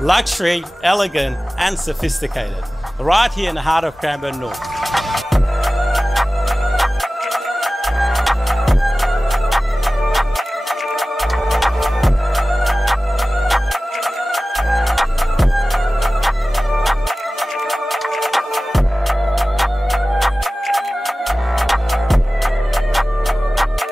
luxury, elegant and sophisticated. Right here in the heart of Cranbourne North.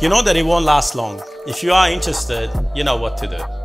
You know that it won't last long. If you are interested, you know what to do.